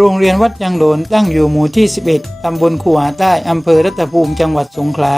โรงเรียนวัดยังโหลนตั้งอยู่หมู่ที่ 11 ตำบลคูหาใต้อำเภอรัตภูมิจังหวัดสงขลา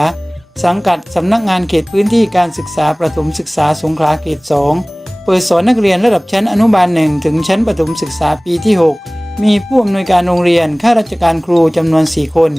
สังกัดสำนักงานเขตพื้นที่การศึกษาประถมศึกษาสงขลาเขต 2 เปิดสอนนักเรียนระดับชั้นอนุบาลหนึ่งถึงชั้นประถมศึกษาปีที่ 6 มีผู้อำนวยการโรงเรียน ข้าราชการครูจำนวน 4 คน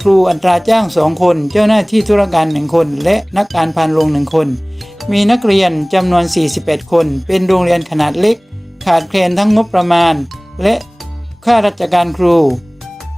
ครูอัตราจ้าง 2 คน เจ้าหน้าที่ธุรการหนึ่งคน และนักการพานโรงหนึ่งคน มีนักเรียนจำนวน 48 คน เป็นโรงเรียนขนาดเล็ก ขาดแคลนทั้งงบประมาณ และ ข้าราชการครู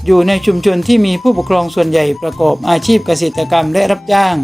อยู่ในชุมชนที่มีผู้ปกครองส่วนใหญ่ประกอบอาชีพเกษตรกรรมและรับจ้าง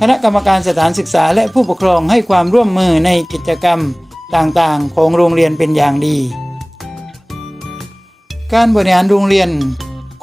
คณะกรรมการสถานศึกษาและผู้ปกครองให้ความร่วมมือในกิจกรรมต่างๆ ของโรงเรียนเป็นอย่างดี การบริหารโรงเรียน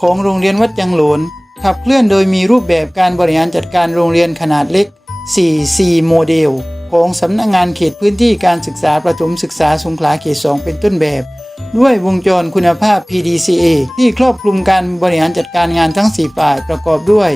ของโรงเรียนวัดยังหลนขับเคลื่อนโดยมีรูปแบบการบริหารจัดการโรงเรียนขนาดเล็ก 4C โมเดล ของสำนักงานเขตพื้นที่การศึกษาประถมศึกษาสงขลาเขต 2 เป็นต้นแบบ ด้วยวงจรคุณภาพ PDCA ที่ครอบคลุมการบริหารจัดการงานทั้ง 4 ฝ่ายประกอบด้วย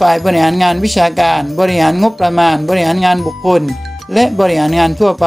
ฝ่ายบริหารงานวิชาการ บริหารงบประมาณ บริหารงานบุคคล และบริหารงานทั่วไป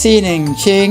C1 เชง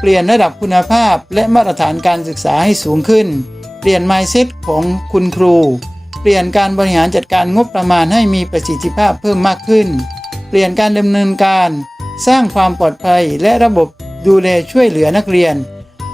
เปลี่ยนระดับคุณภาพและมาตรฐานการศึกษาให้สูงขึ้น เปลี่ยน mindset ของคุณครู เปลี่ยนการบริหารจัดการงบประมาณให้มีประสิทธิภาพเพิ่มมากขึ้น เปลี่ยนการดำเนินการ สร้างความปลอดภัยและระบบดูแลช่วยเหลือนักเรียน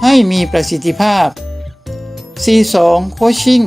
ให้มีประสิทธิภาพ C2 Coaching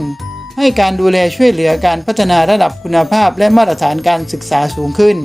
ให้การดูแลช่วยเหลือการพัฒนาระดับคุณภาพและมาตรฐานการศึกษาสูงขึ้น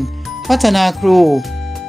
พัฒนาครู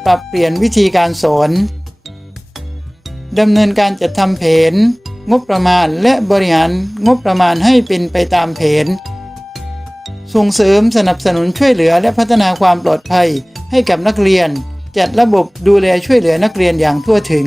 ปรับเปลี่ยนวิธีการสอนดำเนินการจัดทำแผน งบประมาณและบริหารงบประมาณให้เป็นไปตามแผน ส่งเสริมสนับสนุนช่วยเหลือและพัฒนาความปลอดภัยให้กับนักเรียน จัดระบบดูแลช่วยเหลือนักเรียนอย่างทั่วถึง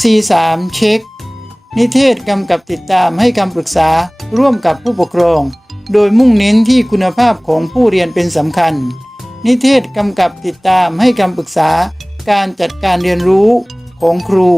C3 เช็ค นิเทศกำกับติดตามให้คำปรึกษาร่วมกับผู้ปกครอง โดยมุ่งเน้นที่คุณภาพของผู้เรียนเป็นสำคัญ นิเทศกำกับติดตามให้คำปรึกษาการจัดการเรียนรู้ของครู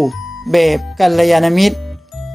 แบบกัลยาณมิตร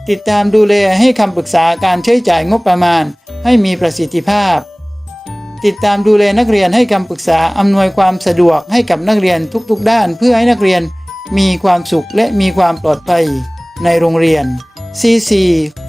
ติดตามดูแลให้คำปรึกษาการใช้จ่ายงบประมาณให้มีประสิทธิภาพ ติดตามดูแลนักเรียนให้คำปรึกษาอำนวยความสะดวกให้กับนักเรียนทุกๆ ด้าน เพื่อให้นักเรียน มีความสุขและมีความปลอดภัยในโรงเรียน C4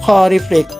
Core Reflect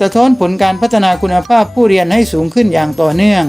สะท้อนผลการพัฒนาคุณภาพผู้เรียนให้สูงขึ้นอย่างต่อเนื่อง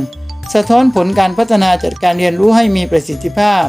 สะท้อนผลการพัฒนาจัดการเรียนรู้ให้มีประสิทธิภาพ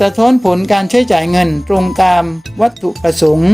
สะท้อนผลการใช้จ่ายเงินตรงตามวัตถุประสงค์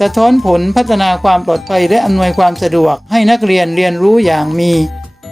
สะท้อนผลพัฒนาความปลอดภัยและอำนวยความสะดวกให้นักเรียนเรียนรู้อย่างมี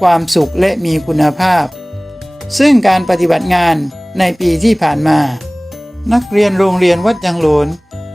ความสุขและมีคุณภาพ ซึ่งการปฏิบัติงานในปีที่ผ่านมา นักเรียนโรงเรียนวัดยังโหลน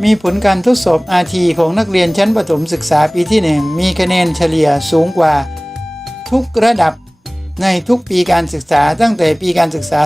มีผลการทดสอบ RT ของนักเรียนชั้นประถมศึกษาปีที่ 1 มีคะแนนเฉลี่ยสูงกว่า ทุกระดับในทุกปีการศึกษาตั้งแต่ปีการศึกษา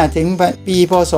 2565 ถึงปีพศ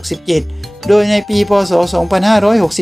2567 โดยในปีพศ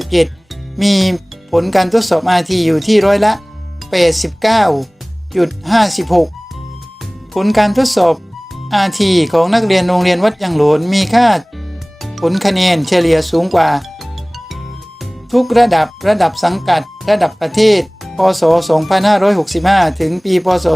2567 มีผลการทดสอบ RT อยู่ที่ร้อยละ 89.56 ผลการทดสอบ RT ของนักเรียนโรงเรียนวัดยังหลนมีค่าผลคะแนนเฉลี่ยสูงกว่า ทุกระดับระดับสังกัด ระดับประเทศ พศ 2565 ถึงปี พศ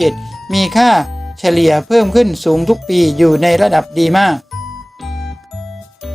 2567 มีค่าเฉลี่ยเพิ่มขึ้นสูงทุกปีอยู่ในระดับดีมาก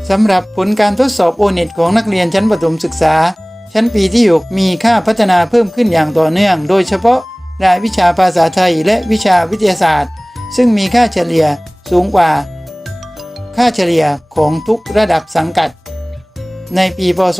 สำหรับผลการทดสอบโอเน็ตของนักเรียนชั้นประถมศึกษา ชั้นปีที่ 6 มีค่าพัฒนาเพิ่มขึ้นอย่างต่อเนื่อง โดยเฉพาะรายวิชาภาษาไทยและวิชาวิทยาศาสตร์ ซึ่งมีค่าเฉลี่ยสูงกว่า ค่าเฉลี่ยของทุกระดับสังกัด ในปีพศ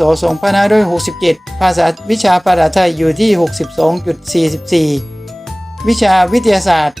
2567 ภาษาวิชาภาษาไทยอยู่ที่ 62.44 วิชาวิทยาศาสตร์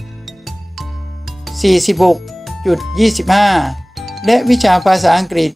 46.25 และวิชาภาษาอังกฤษ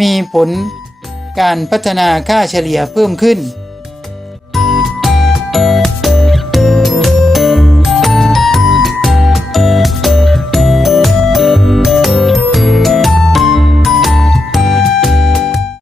มีผลการพัฒนาค่าเฉลี่ยเพิ่มขึ้น